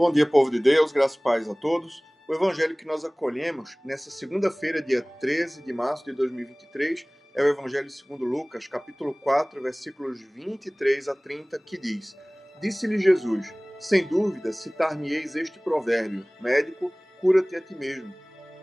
Bom dia, povo de Deus, graças e paz a todos. O evangelho que nós acolhemos nessa segunda-feira, dia 13 de março de 2023, é o evangelho segundo Lucas, capítulo 4, versículos 23 a 30, que diz: Disse-lhe Jesus: Sem dúvida, citar-me-eis este provérbio: Médico, cura-te a ti mesmo.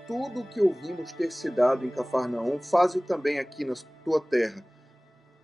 Tudo o que ouvimos ter se dado em Cafarnaum, faze-o também aqui na tua terra.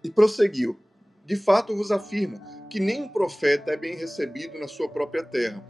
E prosseguiu: De fato vos afirmo que nem um profeta é bem recebido na sua própria terra.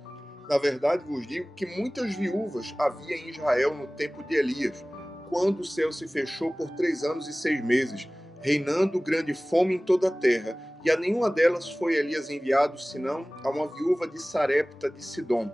Na verdade vos digo que muitas viúvas havia em Israel no tempo de Elias, quando o céu se fechou por três anos e seis meses, reinando grande fome em toda a terra, e a nenhuma delas foi Elias enviado, senão a uma viúva de Sarepta de Sidom.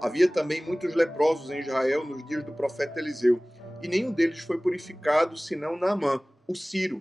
Havia também muitos leprosos em Israel nos dias do profeta Eliseu, e nenhum deles foi purificado, senão Naamã, o Ciro.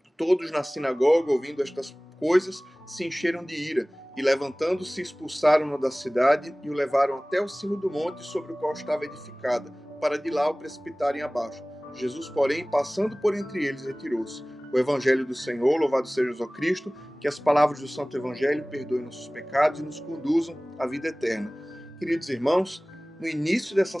Todos na sinagoga, ouvindo estas coisas, se encheram de ira e, levantando-se, expulsaram-no da cidade e o levaram até o cimo do monte sobre o qual estava edificada, para de lá o precipitarem abaixo. Jesus, porém, passando por entre eles, retirou-se. O Evangelho do Senhor, louvado seja Jesus Cristo, que as palavras do Santo Evangelho perdoem nossos pecados e nos conduzam à vida eterna. Queridos irmãos, no início dessa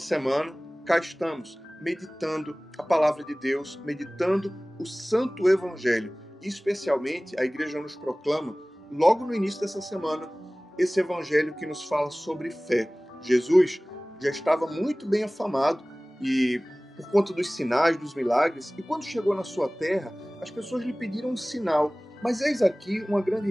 semana, cá estamos, meditando a palavra de Deus, meditando o Santo Evangelho. E, especialmente, a igreja nos proclama logo no início dessa semana, esse evangelho que nos fala sobre fé. Jesus já estava muito bem afamado e por conta dos sinais, dos milagres, e quando chegou na sua terra, as pessoas lhe pediram um sinal. Mas eis aqui uma grande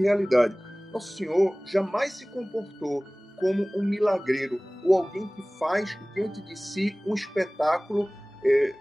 realidade. Nosso Senhor jamais se comportou como um milagreiro ou alguém que faz diante de si um espetáculo é,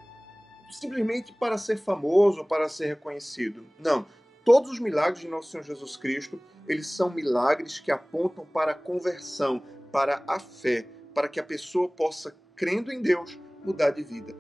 simplesmente para ser famoso para ser reconhecido. Não. Todos os milagres de nosso Senhor Jesus Cristo, eles são milagres que apontam para a conversão, para a fé, para que a pessoa possa, crendo em Deus, mudar de vida.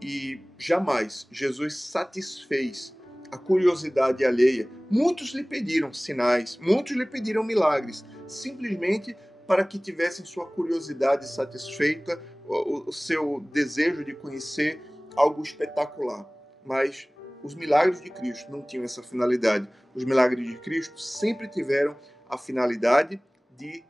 E jamais Jesus satisfez a curiosidade alheia. Muitos lhe pediram sinais, muitos lhe pediram milagres, simplesmente para que tivessem sua curiosidade satisfeita, o, seu desejo de conhecer algo espetacular. Mas os milagres de Cristo não tinham essa finalidade. Os milagres de Cristo sempre tiveram a finalidade de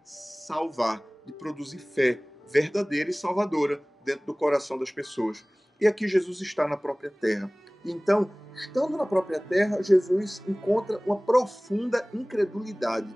salvar, de produzir fé verdadeira e salvadora dentro do coração das pessoas. E aqui Jesus está na própria terra. Então, estando na própria terra, Jesus encontra uma profunda incredulidade.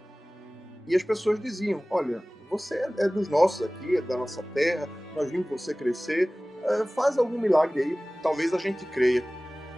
E as pessoas diziam: Olha, você é dos nossos aqui, é da nossa terra, nós vimos você crescer, eh, faz algum milagre aí, talvez a gente creia.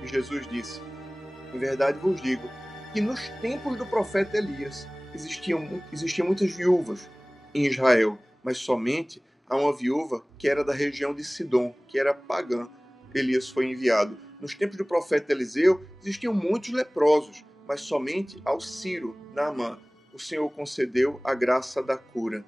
E Jesus disse: Em verdade vos digo que nos tempos do profeta Elias existiam, existiam muitas viúvas em Israel, mas somente a uma viúva que era da região de Sidom, que era pagã. Elias foi enviado. Nos tempos do profeta Eliseu existiam muitos leprosos, mas somente ao Ciro, Naamã, o Senhor concedeu a graça da cura.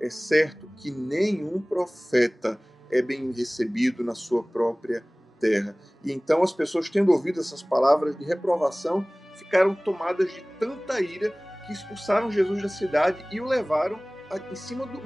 É certo que nenhum profeta é bem recebido na sua própria terra. E então as pessoas, tendo ouvido essas palavras de reprovação, ficaram tomadas de tanta ira que expulsaram Jesus da cidade e o levaram em cima do,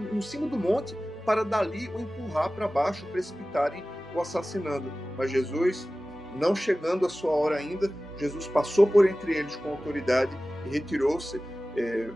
do monte para dali o empurrar para baixo, precipitarem o assassinando. Mas Jesus, não chegando a sua hora ainda, Jesus passou por entre eles com autoridade e retirou-se, é,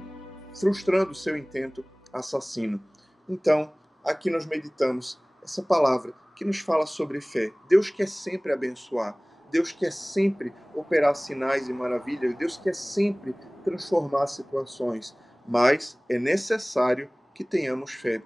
frustrando seu intento assassino. Então, aqui nós meditamos essa palavra que nos fala sobre fé. Deus quer sempre abençoar, Deus quer sempre operar sinais e maravilhas, Deus quer sempre transformar situações, mas é necessário que tenhamos fé.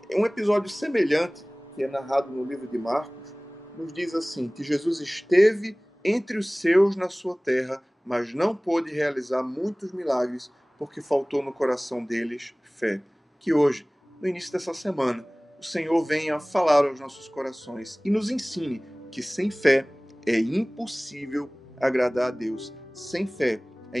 É um episódio semelhante que é narrado no livro de Marcos, nos diz assim: que Jesus esteve entre os seus na sua terra, mas não pôde realizar muitos milagres porque faltou no coração deles fé. Que hoje, no início dessa semana, o Senhor venha falar aos nossos corações e nos ensine que sem fé é impossível agradar a Deus. Sem fé é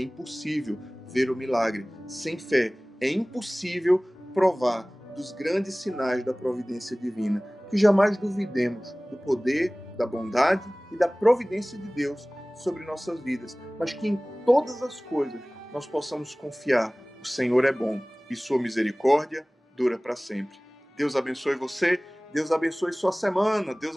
impossível ver o milagre. Sem fé é impossível provar dos grandes sinais da providência divina. Que jamais duvidemos do poder, da bondade e da providência de Deus sobre nossas vidas, mas que em todas as coisas nós possamos confiar: o Senhor é bom e sua misericórdia dura para sempre. Deus abençoe você, Deus abençoe sua semana, Deus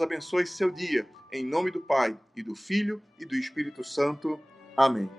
abençoe seu dia. Em nome do Pai, e do Filho e do Espírito Santo. Amém.